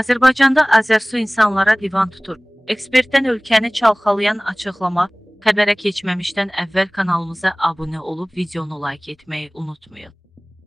Azərbaycanda Azərsu insanlara divan tutur. Ekspertdən ölkəni çalxalayan açıqlama xəbərə keçməmişdən əvvəl kanalımıza abunə olub videonu like etməyi unutmayın.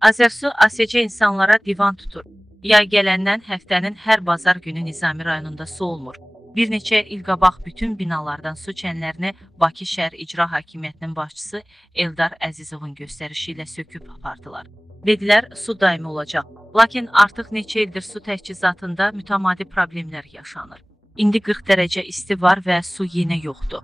Azərsu ASC insanlara divan tutur. Yay gələndən həftənin hər bazar günü Nizami rayonunda su olmur. Bir neçə il qabaq bütün binalardan su çənlərini Bakı şəhər İcra Hakimiyyətinin başçısı Eldar Əzizovun göstərişi ilə söküb apardılar. Dedilər, su daimi olacaq. Lakin artıq neçə ildir su təchizatında mütəmadi problemlər yaşanır. İndi 40 dərəcə isti var və su yenə yoxdur.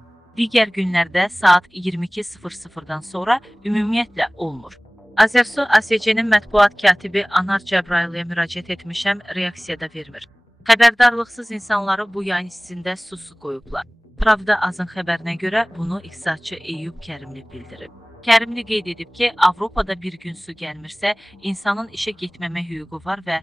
Digər günlərdə saat 22:00-dan sonra ümumiyyətlə olmur. Azərsu ASC-nin mətbuat katibi Anar Cəbrayılıya müraciət etmişəm, reaksiya da vermir. Xəbərdarlıqsız insanları bu yayın istində susuz qoyublar. Pravda Azın xəbərinə görə bunu iqtisadçı Eyüb Kərimli bildirib. Kərimli qeyd edib ki, Avropada bir gün su gəlmirsə, insanın işə getməmə hüququ var və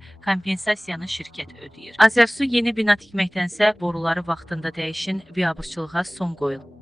kompensasiyanı şirkət ödəyir. Azərsu yeni bina tikməkdənsə boruları vaxtında dəyişin, biabırçılığa son qoyul.